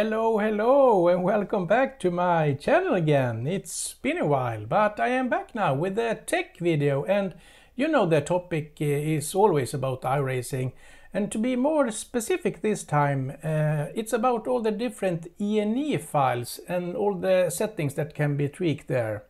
Hello, hello, and welcome back to my channel again. It's been a while, but I am back now with a tech video, and you know the topic uh, is always about iRacing. And to be more specific this time, uh, it's about all the different INI files and all the settings that can be tweaked there.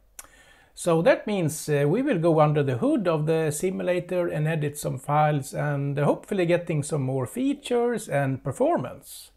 So that means uh, we will go under the hood of the simulator and edit some files and hopefully getting some more features and performance.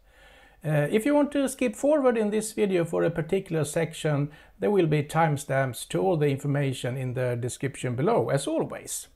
Uh, if you want to skip forward in this video for a particular section, there will be timestamps to all the information in the description below, as always.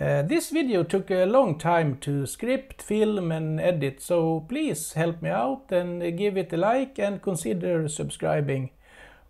Uh, this video took a long time to script, film and edit, so please help me out and give it a like and consider subscribing.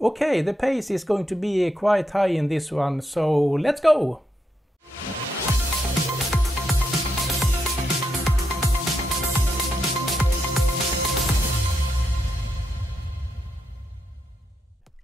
Okay, the pace is going to be quite high in this one, so let's go!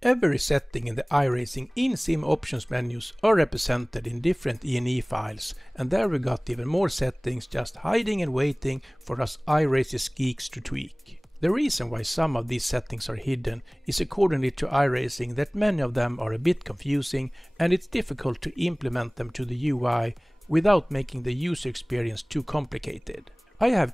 Every setting in the iRacing in-sim options menus are represented in different INI files and there we got even more settings just hiding and waiting for us iRacers geeks to tweak. The reason why some of these settings are hidden is accordingly to iRacing that many of them are a bit confusing and it's difficult to implement them to the UI without making the user experience too complicated. I have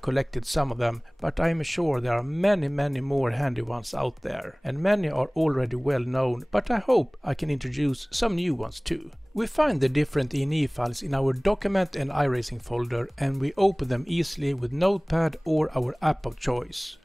collected some of them, but I am sure there are many many more handy ones out there, and many are already well known, but I hope I can introduce some new ones too. We find the different INI files in our document and iRacing folder and we open them easily with Notepad or our app of choice.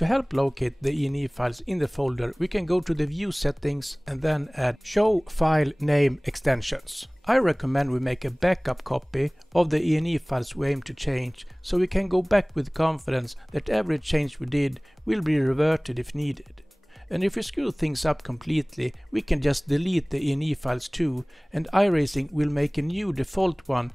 To help locate the INI files in the folder, we can go to the View settings and then add Show File Name Extensions. I recommend we make a backup copy of the INI files we aim to change, so we can go back with confidence that every change we did will be reverted if needed. And if we screw things up completely, we can just delete the INI files too, and iRacing will make a new default one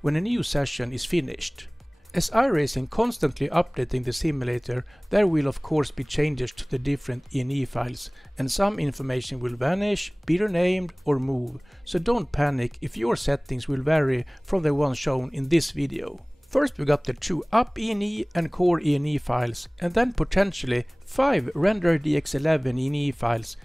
when a new session is finished. As iRacing constantly updating the simulator, there will of course be changes to the different INI files and some information will vanish, be renamed or move, so don't panic if your settings will vary from the ones shown in this video. First we got the two up INI and core INI files and then potentially 5 render DX11 INI files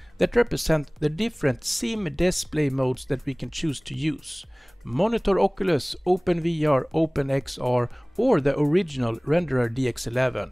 that represent the different sim display modes that we can choose to use. Monitor Oculus, OpenVR, OpenXR or the original renderer DX11.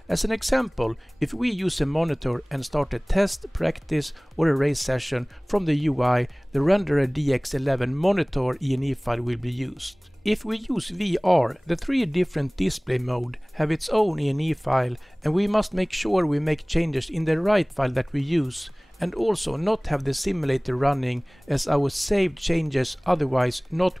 As an example, if we use a monitor and start a test, practice or a race session from the UI, the renderer DX11 monitor INI file will be used. If we use VR, the three different display mode have its own INI file and we must make sure we make changes in the right file that we use and also not have the simulator running as our saved changes otherwise not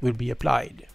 will be applied.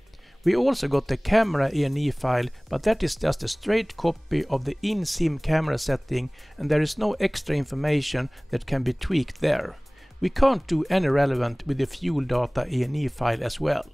We also got the camera INI file, but that is just a straight copy of the in-sim camera setting and there is no extra information that can be tweaked there. We can't do any relevant with the fuel data INI file as well.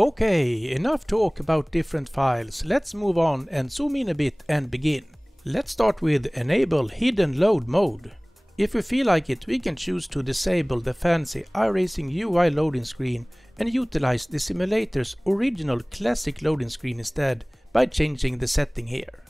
Okay, enough talk about different files, let's move on and zoom in a bit and begin. Let's start with Enable Hidden Load Mode. If we feel like it, we can choose to disable the fancy iRacing UI loading screen and utilize the simulator's original classic loading screen instead by changing the setting here.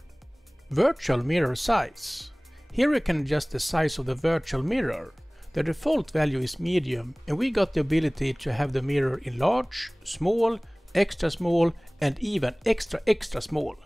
Virtual mirror size. Here we can adjust the size of the virtual mirror. The default value is medium and we got the ability to have the mirror in large, small, extra small and even extra extra small.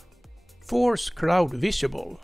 Force crowd visible.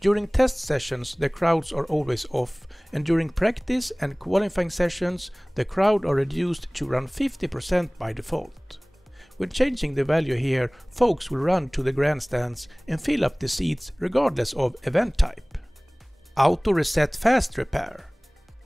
During test sessions the crowds are always off and during practice and qualifying sessions the crowd are reduced to around 50% by default. When changing the value here, folks will run to the grandstands and fill up the seats regardless of event type. Auto Reset Fast Repair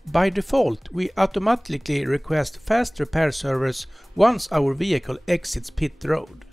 By default, we automatically request fast repair service once our vehicle exits pit road.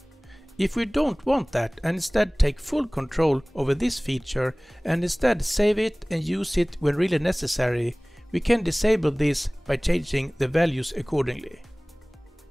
If we don't want that and instead take full control over this feature and instead save it and use it when really necessary, we can disable this by changing the values accordingly.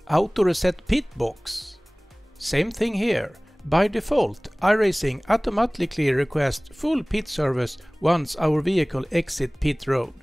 Auto Reset Pit Box Same thing here. By default, iRacing automatically requests full pit service once our vehicle exit pit road.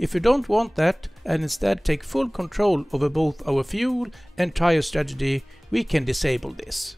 If we don't want that and instead take full control over both our fuel and tire strategy, we can disable this.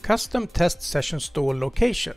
Custom Test Session Stall Location.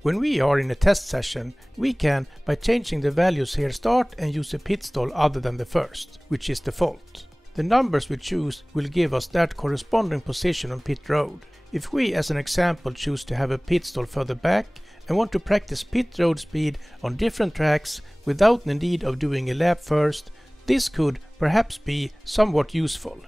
When we are in a test session, we can, by changing the values here, start and use a pit stall other than the first, which is default. The numbers we choose will give us that corresponding position on pit road. If we, as an example, choose to have a pit stall further back and want to practice pit road speed on different tracks without the need of doing a lap first, this could perhaps be somewhat useful.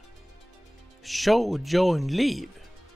Show, join, leave.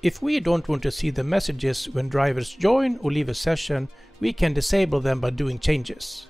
If we don't want to see the messages when drivers join or leave a session, we can disable them by doing changes.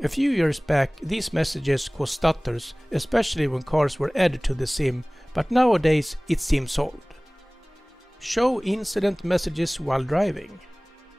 A few years back, these messages caused stutters, especially when cars were added to the sim, but nowadays it seems solved. Show incident messages while driving.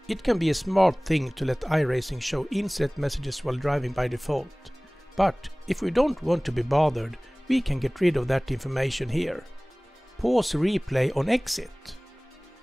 It can be a smart thing to let iRacing show incident messages while driving by default. But if we don't want to be bothered, we can get rid of that information here. Pause replay on exit.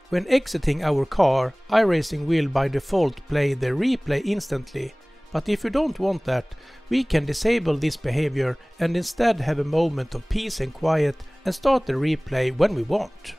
When exiting our car, iRacing will by default play the replay instantly, but if we don't want that, we can disable this behavior and instead have a moment of peace and quiet and start the replay when we want.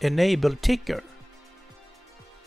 Enable ticker.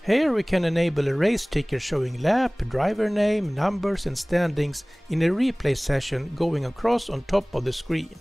Here we can enable a race ticker showing lap, driver name, numbers and standings in a replay session going across on top of the screen.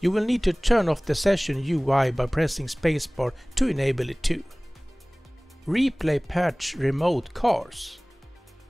You will need to turn off the session UI by pressing spacebar to enable it too. Replay patch remote cars.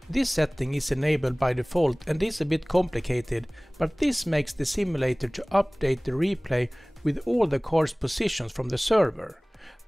This setting is enabled by default and is a bit complicated, but this makes the simulator to update the replay with all the cars positions from the server.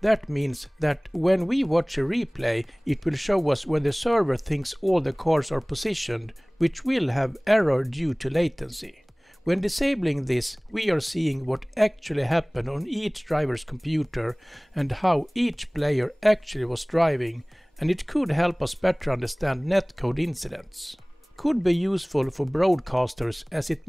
That means that when we watch a replay, it will show us when the server thinks all the cars are positioned, which will have error due to latency. When disabling this, we are seeing what actually happened on each driver's computer and how each player actually was driving, and it could help us better understand netcode incidents. Could be useful for broadcasters as it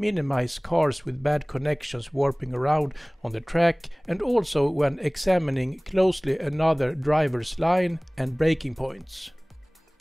minimizes cars with bad connections warping around on the track and also when examining closely another driver's line and braking points.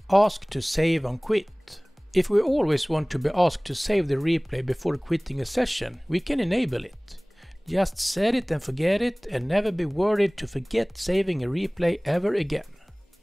Ask to save on quit. If we always want to be asked to save the replay before quitting a session, we can enable it. Just set it and forget it and never be worried to forget saving a replay ever again.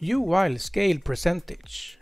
UI scale percentage.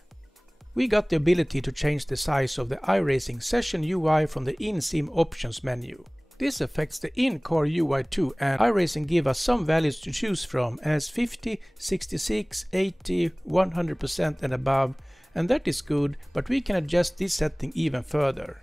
We got the ability to change the size of the iRacing session UI from the in-sim options menu. This affects the in-car UI too and iRacing give us some values to choose from as 50, 66, 80, 100% and above and that is good, but we can adjust this setting even further.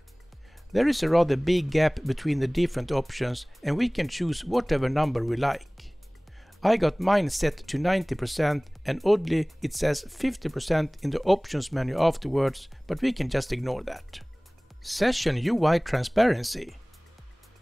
There is a rather big gap between the different options and we can choose whatever number we like. I got mine set to 90% and oddly it says 50% in the options menu afterwards, but we can just ignore that. Session UI transparency.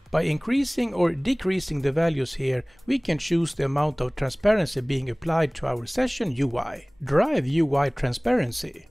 By increasing or decreasing the values here, we can choose the amount of transparency being applied to our session UI. Drive UI transparency.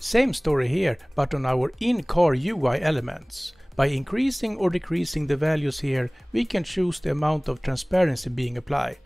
Same story here, but on our in-car UI elements. By increasing or decreasing the values here, we can choose the amount of transparency being applied.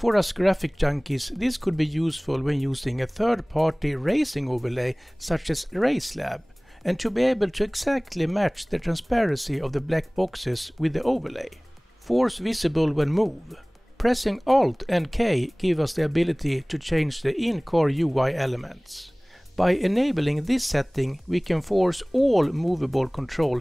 For us graphic junkies, this could be useful when using a third-party racing overlay such as RaceLab, and to be able to exactly match the transparency of the black boxes with the overlay. Force visible when move. Pressing Alt and K give us the ability to change the in-car UI elements. By enabling this setting, we can force all movable control,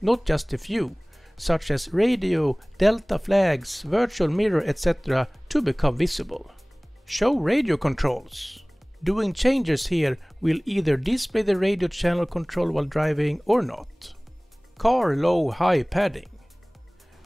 not just a few, such as radio, delta flags, virtual mirror, etc. to become visible. Show radio controls. Doing changes here will either display the radio channel control while driving or not. Car low high padding.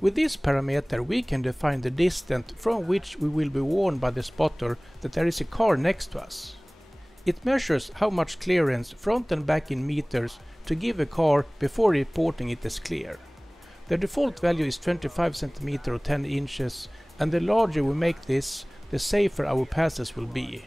With this parameter we can define the distance from which we will be warned by the spotter that there is a car next to us. It measures how much clearance front and back in meters to give a car before reporting it as clear. The default value is 25 cm or 10 inches and the larger we make this, the safer our passes will be.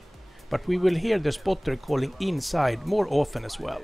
But we will hear the spotter calling inside more often as well.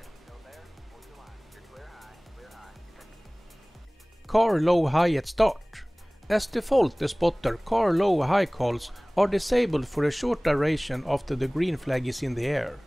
Car low high at start. As default the spotter car low high calls are disabled for a short duration after the green flag is in the air.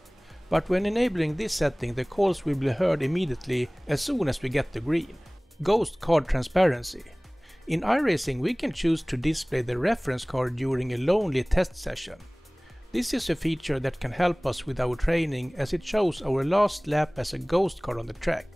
But when enabling this setting the calls will be heard immediately as soon as we get the green. Ghost card transparency. In iRacing we can choose to display the reference card during a lonely test session. This is a feature that can help us with our training as it shows our last lap as a ghost car on the track.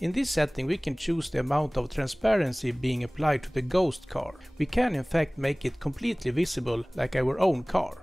In this setting we can choose the amount of transparency being applied to the ghost car. We can in fact make it completely visible like our own car.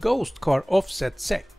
Ghost car offset sec.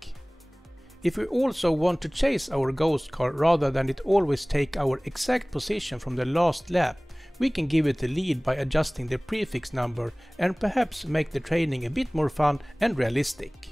If we also want to chase our ghost car rather than it always take our exact position from the last lap, we can give it a lead by adjusting the prefix number and perhaps make the training a bit more fun and realistic.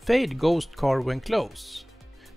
Fade ghost car when close.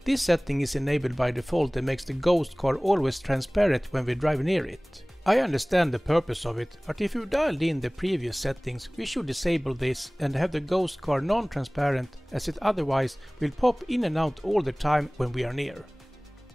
This setting is enabled by default and makes the ghost car always transparent when we drive near it. I understand the purpose of it, but if you dialed in the previous settings, we should disable this and have the ghost car non-transparent as it otherwise will pop in and out all the time when we are near.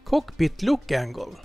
Cockpit look angle.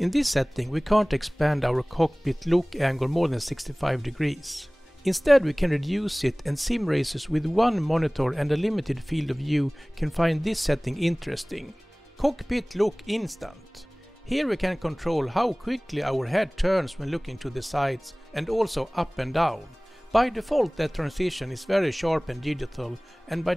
In this setting we can't expand our cockpit look angle more than 65 degrees. Instead we can reduce it and sim racers with one monitor and a limited field of view can find this setting interesting. Cockpit look instant. Here we can control how quickly our head turns when looking to the sides and also up and down. By default that transition is very sharp and digital and by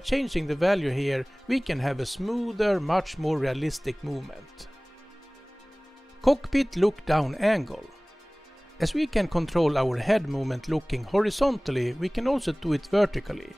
changing the value here we can have a smoother, much more realistic movement. Cockpit look down angle. As we can control our head movement looking horizontally, we can also do it vertically.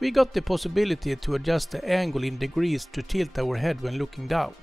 We got the possibility to adjust the angle in degrees to tilt our head when looking down.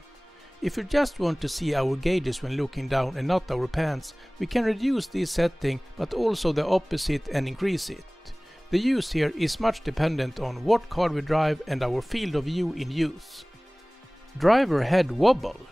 If you just want to see our gauges when looking down and not our pants, we can reduce this setting but also the opposite and increase it. The use here is much dependent on what car we drive and our field of view in use. Driver head wobble.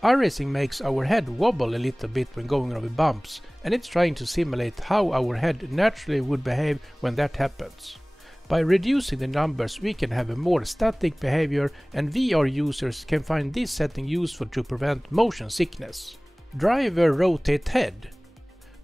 iRacing makes our head wobble a little bit when going over bumps and it's trying to simulate how our head naturally would behave when that happens. By reducing the numbers we can have a more static behavior and VR users can find this setting useful to prevent motion sickness. Driver rotate head.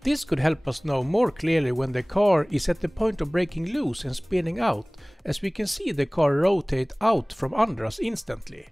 This could help us know more clearly when the car is at the point of breaking loose and spinning out, as we can see the car rotate out from under us instantly.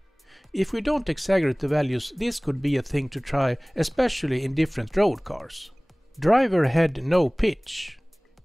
If we don't exaggerate the values, this could be a thing to try, especially in different road cars. Driver head no pitch.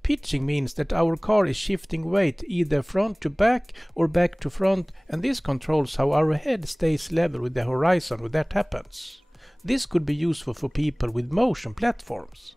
Pitching means that our car is shifting weight either front to back or back to front and this controls how our head stays level with the horizon when that happens. This could be useful for people with motion platforms.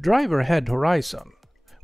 Driver head horizon.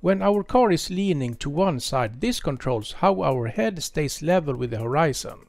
When our car is leaning to one side, this controls how our head stays level with the horizon.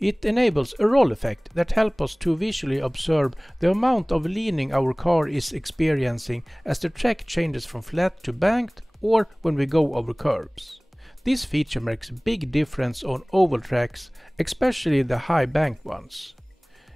It enables a roll effect that helps us to visually observe the amount of leaning our car is experiencing as the track changes from flat to banked or when we go over curbs. This feature makes a big difference on oval tracks, especially the high banked ones.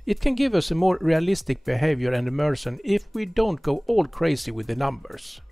It can give us a more realistic behavior and immersion if we don't go all crazy with the numbers.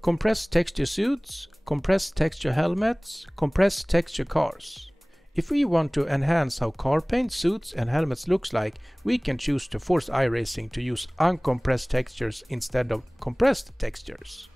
Compressed texture suits, compressed texture helmets, compressed texture cars. If we want to enhance how car paint, suits and helmets looks like, we can choose to force iRacing to use uncompressed textures instead of compressed textures.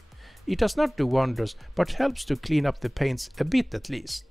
It does not do wonders, but helps to clean up the paints a bit at least.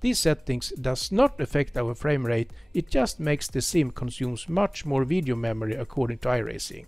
These settings does not affect our frame rate, it just makes the sim consumes much more video memory according to iRacing.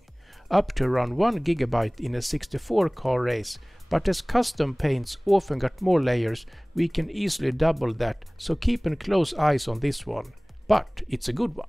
Up to around 1 GB in a 64 car race but as custom paints often got more layers, we can easily double that, so keep a close eyes on this one. But it's a good one.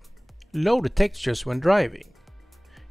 Load textures when driving.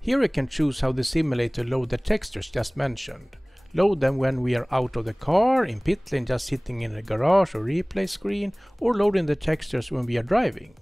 Here we can choose how the simulator load the textures just mentioned. Load them when we are out of the car, in pit lane just sitting in a garage or replay screen, or loading the textures when we are driving.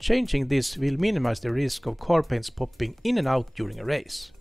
Changing this will minimize the risk of car paints popping in and out during a race.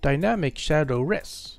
Dynamic Shadow Res.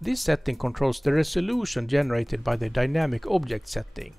This setting controls the resolution generated by the dynamic object setting.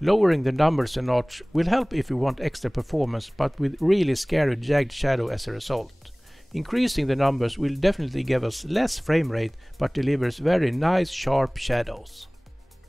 Lowering the numbers a notch will help if you want extra performance but with really scary jagged shadow as a result. Increasing the numbers will definitely give us less frame rate but delivers very nice sharp shadows.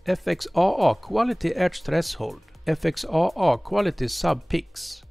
FXAA Quality Edge Threshold FXAA Quality Sub Pix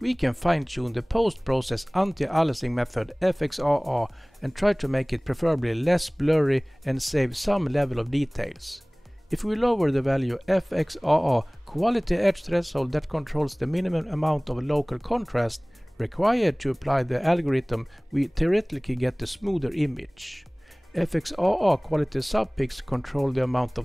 we can fine-tune the post-process anti-aliasing method FXAA and try to make it preferably less blurry and save some level of details. If we lower the value FXAA quality edge threshold that controls the minimum amount of local contrast required to apply the algorithm, we theoretically get a smoother image. FXAA quality subpix control the amount of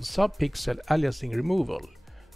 subpixel aliasing removal.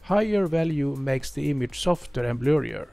Higher value makes the image softer and blurrier.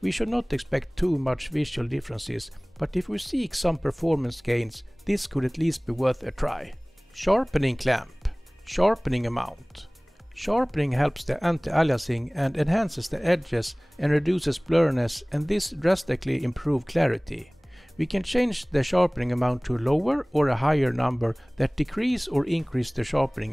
We should not expect too much visual differences, but if we seek some performance gains, this could at least be worth a try. Sharpening clamp. Sharpening amount. Sharpening helps the anti-aliasing and enhances the edges and reduces blurriness and this drastically improves clarity. We can change the sharpening amount to a lower or a higher number that decrease or increase the sharpening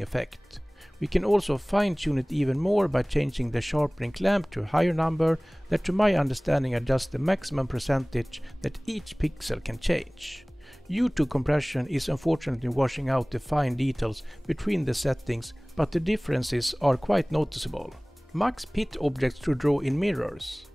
effect. We can also fine-tune it even more by changing the sharpening clamp to a higher number that to my understanding adjusts the maximum percentage that each pixel can change. YouTube compression is unfortunately washing out the fine details between the settings but the differences are quite noticeable. Max pit objects to draw in mirrors.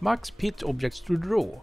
Max pit objects to draw.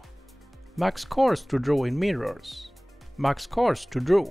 Max cars to draw in mirrors. Max cars to draw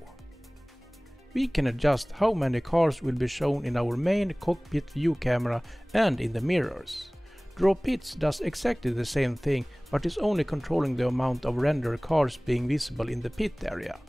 we can adjust how many cars will be shown in our main cockpit view camera and in the mirrors. Draw Pits does exactly the same thing but is only controlling the amount of render cars being visible in the pit area.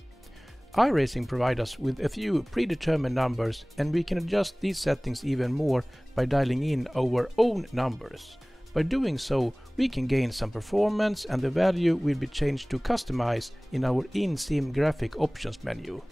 iRacing provides us with a few predetermined numbers and we can adjust these settings even more by dialing in our own numbers. By doing so, we can gain some performance and the value will be changed to customize in our in-sim graphic options menu.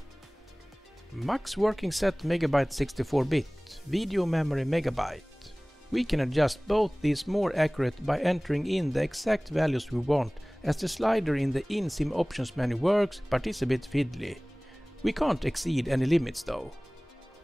Max working set megabyte 64-bit, video memory megabyte. We can adjust both these more accurate by entering in the exact values we want as the slider in the in-sim options menu works but is a bit fiddly. We can't exceed any limits though.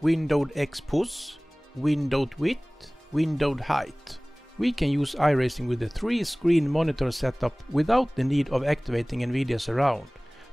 Windowed X push, windowed width, windowed height. We can use iRacing with a 3 screen monitor setup without the need of activating NVIDIA Surround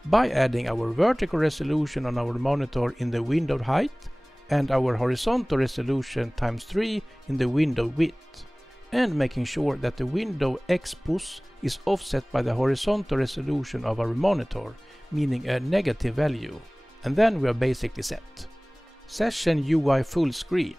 by adding our vertical resolution on our monitor in the window height and our horizontal resolution times 3 in the window width and making sure that the window X-push is offset by the horizontal resolution of our monitor, meaning a negative value. And then we are basically set. Session UI full screen.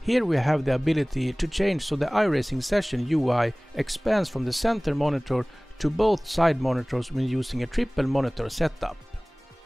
Here we have the ability to change so the iRacing session UI expands from the center monitor to both side monitors when using a triple monitor setup.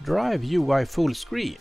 Drive UI full screen.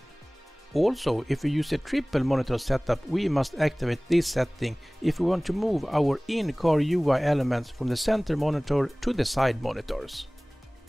Also, if we use a triple monitor setup, we must activate this setting if we want to move our in-car UI elements from the center monitor to the side monitors.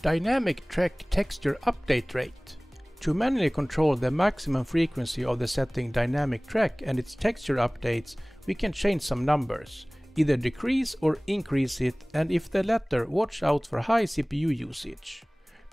Dynamic Track Texture Update Rate. To manually control the maximum frequency of the setting Dynamic Track and its texture updates, we can change some numbers either decrease or increase it and if the latter watch out for high CPU usage.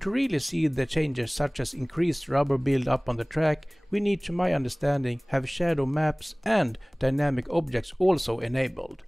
To really see the changes such as increased rubber build-up on the track, we need to my understanding have shadow maps and dynamic objects also enabled.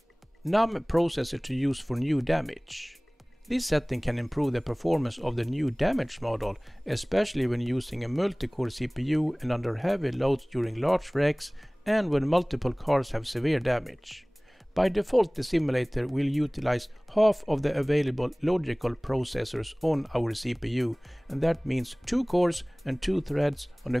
NUM processor to use for new damage. This setting can improve the performance of the new damage model, especially when using a multi-core CPU and under heavy loads during large wrecks and when multiple cars have severe damage. By default the simulator will utilize half of the available logical processors on our CPU and that means two cores and two threads on a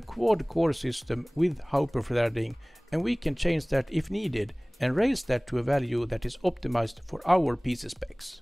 quad core system with hyperthreading and we can change that if needed and raise that to a value that is optimized for our PC specs.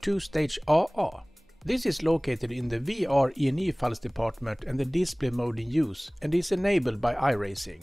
Two-stage AA. This is located in the VR INI files department and the display mode in use and is enabled by iRacing.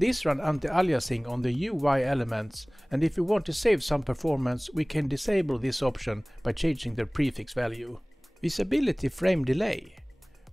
This run anti-aliasing on the UI elements and if we want to save some performance we can disable this option by changing the prefix value. Visibility frame delay.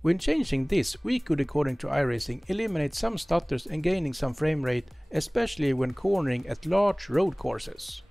When changing this we could according to iRacing eliminate some stutters and gaining some frame rate especially when cornering at large road courses.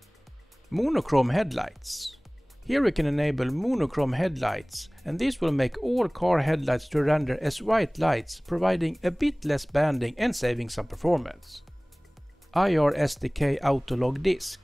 Monochrome headlights. Here we can enable monochrome headlights and this will make all car headlights to render as white lights providing a bit less banding and saving some performance. IR SDK Autolog Disk.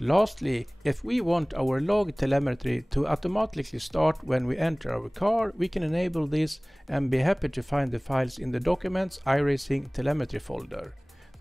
Lastly, if we want our log telemetry to automatically start when we enter our car, we can enable this and be happy to find the files in the Documents iRacing telemetry folder.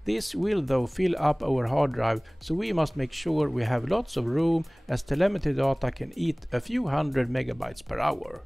This will though fill up our hard drive, so we must make sure we have lots of room as telemetry data can eat a few hundred megabytes per hour.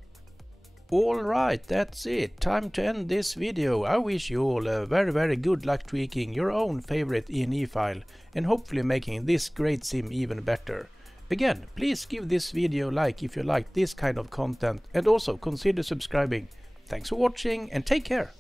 Alright, that's it. Time to end this video. I wish you all a very very good luck tweaking your own favorite INI file and hopefully making this great sim even better. Again, please give this video a like if you like this kind of content and also consider subscribing. Thanks for watching and take care!